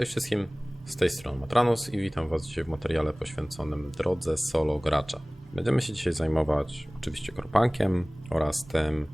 Cześć wszystkim, z tej strony Matranus i witam Was dzisiaj w materiale poświęconym drodze solo gracza. Będziemy się dzisiaj zajmować oczywiście korpankiem oraz tym,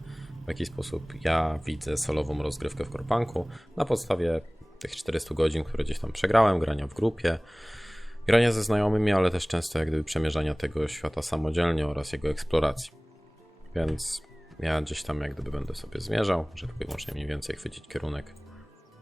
w jaki sposób ja widzę solową rozgrywkę w korpanku na podstawie tych 400 godzin, które gdzieś tam przegrałem, grania w grupie, grania ze znajomymi, ale też często jak gdyby przemierzania tego świata samodzielnie oraz jego eksploracji. Więc ja gdzieś tam jak gdyby będę sobie zmierzał, żeby wyłącznie mniej więcej chwycić kierunek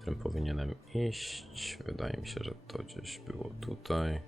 którym powinienem iść. Wydaje mi się, że to gdzieś było tutaj.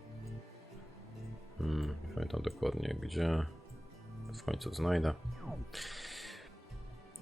Hmm, nie pamiętam dokładnie gdzie. W końcu znajdę.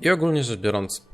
I ogólnie rzecz biorąc,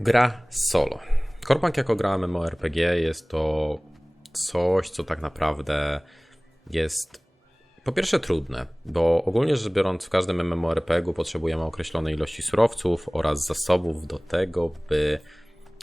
gra solo. Korbank jako gra MMORPG jest to coś, co tak naprawdę jest po pierwsze trudne, bo ogólnie rzecz biorąc w każdym MMORPG potrzebujemy określonej ilości surowców oraz zasobów do tego, by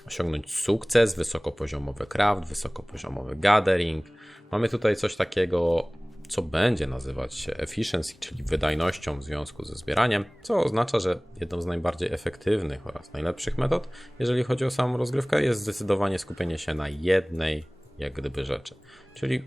osiągnąć sukces, wysokopoziomowy craft, wysokopoziomowy gathering. Mamy tutaj coś takiego, co będzie nazywać się efficiency, czyli wydajnością w związku ze zbieraniem, co oznacza, że jedną z najbardziej efektywnych oraz najlepszych metod, jeżeli chodzi o samą rozgrywkę, jest zdecydowanie skupienie się na jednej, jak gdyby, rzeczy. Czyli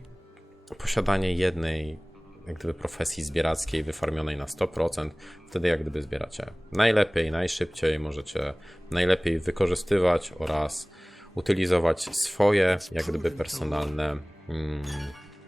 posiadanie jednej jak gdyby profesji zbierackiej wyfarmionej na 100%, wtedy jak gdyby zbieracie najlepiej, najszybciej, możecie najlepiej wykorzystywać oraz utylizować swoje jak gdyby personalne mm,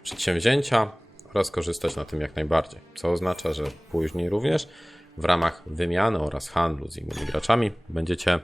przedsięwzięcia oraz korzystać na tym jak najbardziej, co oznacza, że później również w ramach wymiany oraz handlu z innymi graczami będziecie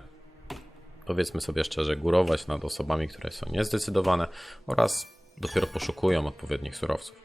powiedzmy sobie szczerze górować nad osobami, które są niezdecydowane oraz dopiero poszukują odpowiednich surowców.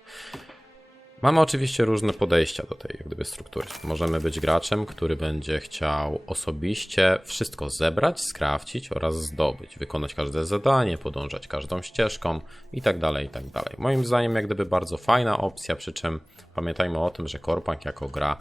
Mamy oczywiście różne podejścia do tej jak gdyby struktury. Możemy być graczem, który będzie chciał osobiście wszystko zebrać, skrawcić oraz zdobyć, wykonać każde zadanie, podążać każdą ścieżką i tak dalej, i tak. Moim zdaniem jak gdyby bardzo fajna opcja, przy czym pamiętajmy o tym, że Korpank jako gra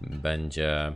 będzie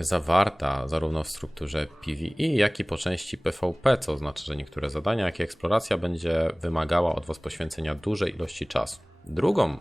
zawarta zarówno w strukturze PvE, jak i po części PvP, co oznacza, że niektóre zadania, jak i eksploracja będzie wymagała od Was poświęcenia dużej ilości czasu. Drugą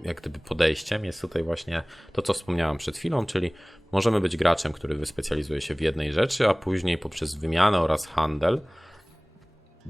jak gdyby podejściem jest tutaj właśnie to, co wspomniałem przed chwilą, czyli możemy być graczem, który wyspecjalizuje się w jednej rzeczy, a później poprzez wymianę oraz handel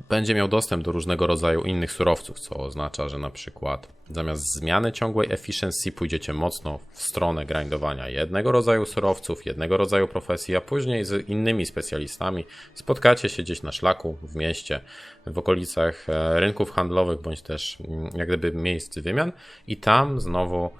będzie miał dostęp do różnego rodzaju innych surowców, co oznacza, że na przykład zamiast zmiany ciągłej efficiency pójdziecie mocno w stronę grindowania jednego rodzaju surowców, jednego rodzaju profesji, a później z innymi specjalistami spotkacie się gdzieś na szlaku, w mieście, w okolicach e, rynków handlowych, bądź też mm, jak gdyby miejsc wymian i tam znowu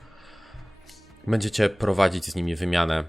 będziecie prowadzić z nimi wymianę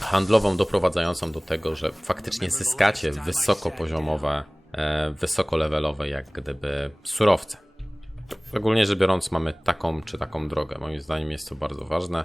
handlową doprowadzającą do tego, że faktycznie zyskacie wysokopoziomowe wysokolevelowe, jak gdyby surowce. Ogólnie rzecz biorąc, mamy taką czy taką drogę. Moim zdaniem jest to bardzo ważne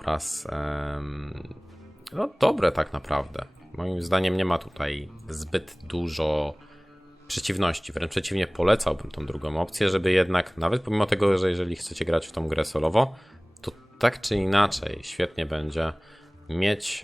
oraz no, dobre tak naprawdę. Moim zdaniem nie ma tutaj zbyt dużo przeciwności. Wręcz przeciwnie, polecałbym tą drugą opcję, żeby jednak, nawet pomimo tego, że jeżeli chcecie grać w tą grę solowo, to tak czy inaczej świetnie będzie mieć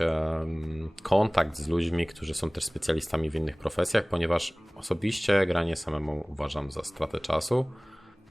kontakt z ludźmi, którzy są też specjalistami w innych profesjach, ponieważ osobiście granie samemu uważam za stratę czasu.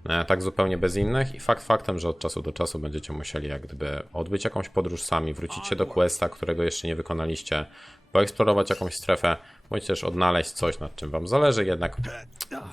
E, tak zupełnie bez innych i fakt faktem, że od czasu do czasu będziecie musieli jak gdyby odbyć jakąś podróż sami, wrócić się do questa, którego jeszcze nie wykonaliście, poeksplorować jakąś strefę, bądź też odnaleźć coś, nad czym wam zależy, jednak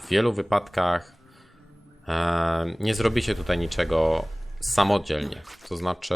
w wielu wypadkach e, nie zrobicie tutaj niczego samodzielnie. To znaczy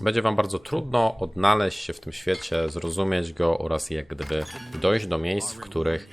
będzie Wam bardzo trudno odnaleźć się w tym świecie, zrozumieć go oraz jak gdyby dojść do miejsc, w których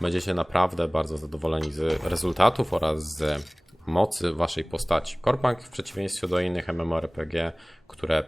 będziecie naprawdę bardzo zadowoleni z rezultatów oraz z mocy Waszej postaci. Korbank w przeciwieństwie do innych MMORPG, które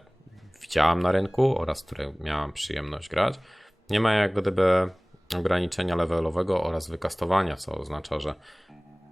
widziałem na rynku oraz które miałem przyjemność grać, nie ma jak gdyby ograniczenia levelowego oraz wykastowania, co oznacza, że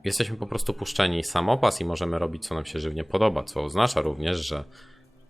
jesteśmy po prostu puszczeni samopas i możemy robić co nam się żywnie podoba, co oznacza również, że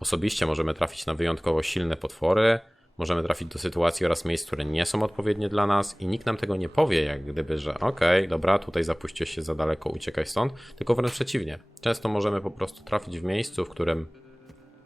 Osobiście możemy trafić na wyjątkowo silne potwory, możemy trafić do sytuacji oraz miejsc, które nie są odpowiednie dla nas i nikt nam tego nie powie, jak gdyby, że okej, okay, dobra, tutaj zapuściłeś się za daleko, uciekaj stąd, tylko wręcz przeciwnie. Często możemy po prostu trafić w miejscu, w którym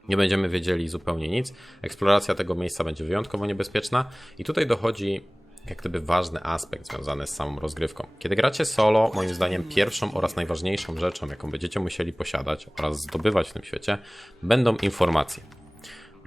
nie będziemy wiedzieli zupełnie nic. Eksploracja tego miejsca będzie wyjątkowo niebezpieczna i tutaj dochodzi jak gdyby ważny aspekt związany z samą rozgrywką. Kiedy gracie solo, moim zdaniem pierwszą oraz najważniejszą rzeczą, jaką będziecie musieli posiadać oraz zdobywać w tym świecie, będą informacje.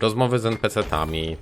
Rozmowy z NPC-tami,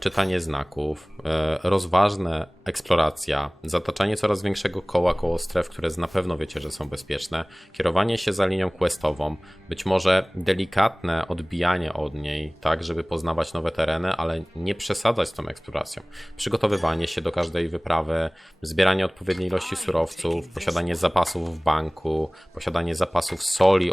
czytanie znaków, e, rozważne eksploracja, zataczanie coraz większego koła koło stref, które na pewno wiecie, że są bezpieczne, kierowanie się za linią questową, być może delikatne odbijanie od niej, tak, żeby poznawać nowe tereny, ale nie przesadzać z tą eksploracją. Przygotowywanie się do każdej wyprawy, zbieranie odpowiedniej ilości surowców, posiadanie zapasów w banku, posiadanie zapasów soli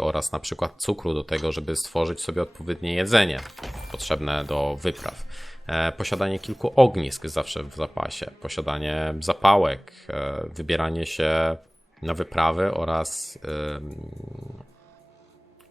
oraz na przykład cukru do tego, żeby stworzyć sobie odpowiednie jedzenie potrzebne do wypraw. E, Posiadanie kilku ognisk zawsze w zapasie, posiadanie zapałek, e, wybieranie się na wyprawy oraz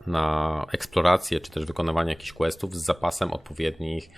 na eksplorację, czy też wykonywanie jakichś questów z zapasem odpowiednich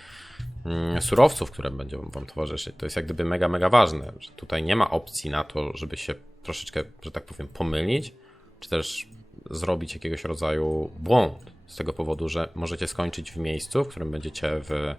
mm, surowców, które będą wam towarzyszyć. To jest jak gdyby mega, mega ważne, że tutaj nie ma opcji na to, żeby się troszeczkę, że tak powiem, pomylić, czy też zrobić jakiegoś rodzaju błąd. Z tego powodu, że możecie skończyć w miejscu, w którym będziecie w,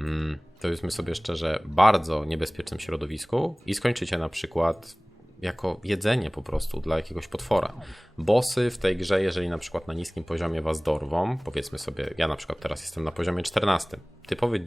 mm, powiedzmy sobie szczerze, bardzo niebezpiecznym środowisku i skończycie na przykład jako jedzenie po prostu dla jakiegoś potwora. Bossy w tej grze, jeżeli na przykład na niskim poziomie was dorwą, powiedzmy sobie, ja na przykład teraz jestem na poziomie 14, typowy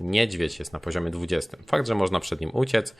niedźwiedź jest na poziomie 20. Fakt, że można przed nim uciec,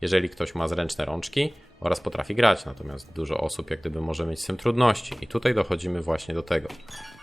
jeżeli ktoś ma zręczne rączki oraz potrafi grać, natomiast dużo osób jak gdyby może mieć z tym trudności. I tutaj dochodzimy właśnie do tego.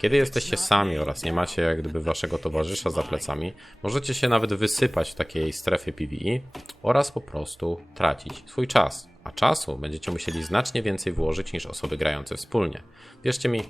Kiedy jesteście sami oraz nie macie jak gdyby waszego towarzysza za plecami, możecie się nawet wysypać w takiej strefie PvE oraz po prostu tracić swój czas. A czasu będziecie musieli znacznie więcej włożyć niż osoby grające wspólnie. Wierzcie mi,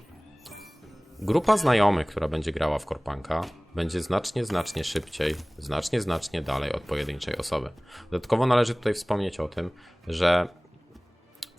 grupa znajomych, która będzie grała w Korpanka, będzie znacznie, znacznie szybciej, znacznie, znacznie dalej od pojedynczej osoby. Dodatkowo należy tutaj wspomnieć o tym, że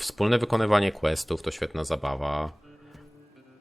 wspólne wykonywanie questów to świetna zabawa.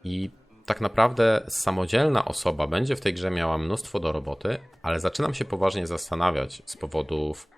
I tak naprawdę samodzielna osoba będzie w tej grze miała mnóstwo do roboty, ale zaczynam się poważnie zastanawiać z powodów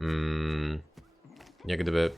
mm, jak gdyby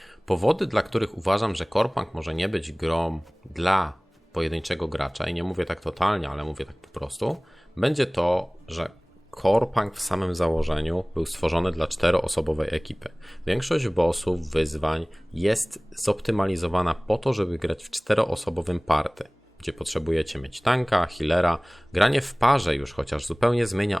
powody, dla których uważam, że Korpang może nie być grą dla pojedynczego gracza, i nie mówię tak totalnie, ale mówię tak po prostu, będzie to, że Korpang w samym założeniu był stworzony dla czteroosobowej ekipy. Większość bossów, wyzwań jest zoptymalizowana po to, żeby grać w czteroosobowym party, gdzie potrzebujecie mieć tanka, healera. Granie w parze już chociaż zupełnie zmienia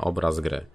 obraz gry.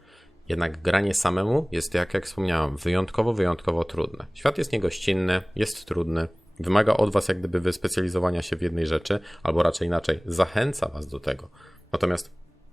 Jednak granie samemu jest, jak, jak wspomniałem, wyjątkowo, wyjątkowo trudne. Świat jest niegościnny, jest trudny, wymaga od Was jak gdyby wyspecjalizowania się w jednej rzeczy, albo raczej inaczej, zachęca Was do tego. Natomiast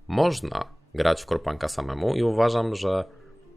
można grać w Korpanka samemu i uważam, że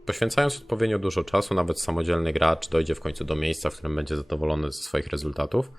poświęcając odpowiednio dużo czasu, nawet samodzielny gracz dojdzie w końcu do miejsca, w którym będzie zadowolony ze swoich rezultatów.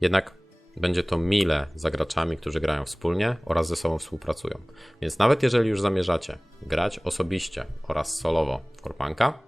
Jednak będzie to mile za graczami, którzy grają wspólnie oraz ze sobą współpracują. Więc nawet jeżeli już zamierzacie grać osobiście oraz solowo w Korpanka,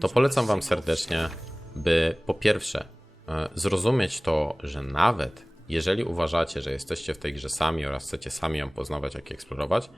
to polecam Wam serdecznie, by po pierwsze e, zrozumieć to, że nawet jeżeli uważacie, że jesteście w tej grze sami oraz chcecie sami ją poznawać, jak i eksplorować,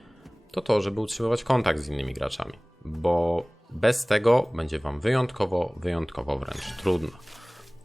to to, żeby utrzymywać kontakt z innymi graczami, bo bez tego będzie Wam wyjątkowo, wyjątkowo wręcz trudno.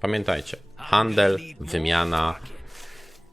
Pamiętajcie, handel, wymiana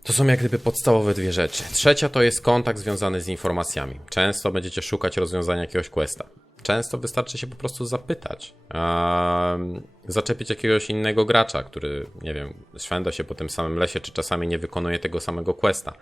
to są jak gdyby podstawowe dwie rzeczy. Trzecia to jest kontakt związany z informacjami. Często będziecie szukać rozwiązania jakiegoś questa. Często wystarczy się po prostu zapytać, um, zaczepić jakiegoś innego gracza, który, nie wiem, szwenda się po tym samym lesie, czy czasami nie wykonuje tego samego questa.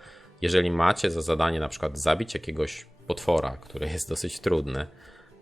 Jeżeli macie za zadanie na przykład zabić jakiegoś potwora, który jest dosyć trudny,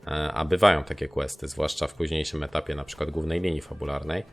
e, a bywają takie questy, zwłaszcza w późniejszym etapie na przykład głównej linii fabularnej,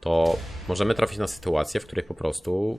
to możemy trafić na sytuację, w której po prostu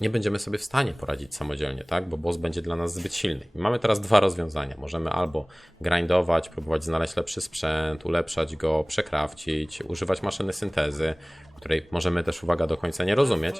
nie będziemy sobie w stanie poradzić samodzielnie, tak? Bo boss będzie dla nas zbyt silny. I mamy teraz dwa rozwiązania. Możemy albo grindować, próbować znaleźć lepszy sprzęt, ulepszać go, przekrawcić, używać maszyny syntezy, której możemy też, uwaga, do końca nie rozumieć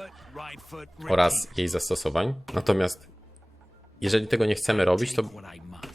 oraz jej zastosowań. Natomiast jeżeli tego nie chcemy robić, to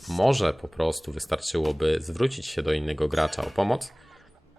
może po prostu wystarczyłoby zwrócić się do innego gracza o pomoc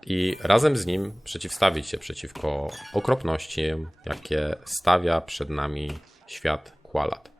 i razem z nim przeciwstawić się przeciwko okropności, jakie stawia przed nami świat Qualat.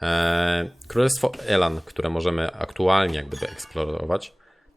Eee, Królestwo Elan, które możemy aktualnie jak gdyby eksplorować,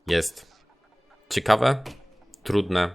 jest ciekawe, trudne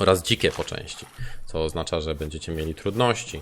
oraz dzikie po części, co oznacza, że będziecie mieli trudności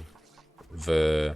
w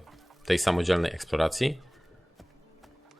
tej samodzielnej eksploracji.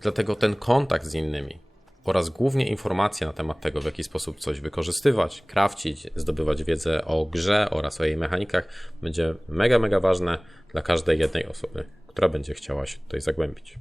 Dlatego ten kontakt z innymi oraz głównie informacje na temat tego, w jaki sposób coś wykorzystywać, krawcić, zdobywać wiedzę o grze oraz o jej mechanikach, będzie mega, mega ważne dla każdej jednej osoby, która będzie chciała się tutaj zagłębić.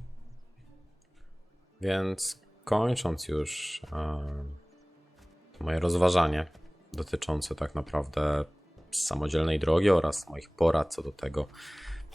Więc kończąc już moje rozważanie dotyczące tak naprawdę samodzielnej drogi oraz moich porad co do tego,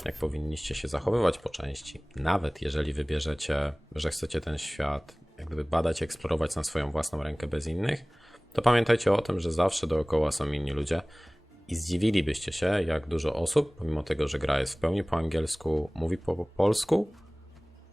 jak powinniście się zachowywać po części. Nawet jeżeli wybierzecie, że chcecie ten świat jak gdyby badać, eksplorować na swoją własną rękę bez innych, to pamiętajcie o tym, że zawsze dookoła są inni ludzie i zdziwilibyście się, jak dużo osób, pomimo tego, że gra jest w pełni po angielsku, mówi po po polsku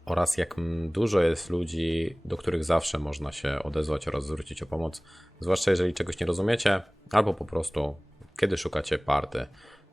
oraz jak dużo jest ludzi, do których zawsze można się odezwać oraz zwrócić o pomoc, zwłaszcza jeżeli czegoś nie rozumiecie, albo po prostu kiedy szukacie party,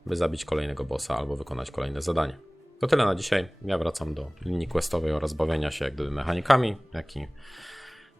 by zabić kolejnego bossa albo wykonać kolejne zadanie. To tyle na dzisiaj. Ja wracam do linii questowej oraz bawienia się jak gdyby mechanikami, jak i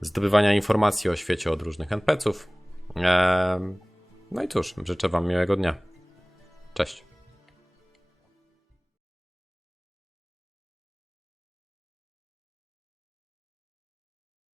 zdobywania informacji o świecie od różnych NPC-ów. Ehm, No i cóż, życzę Wam miłego dnia. Cześć.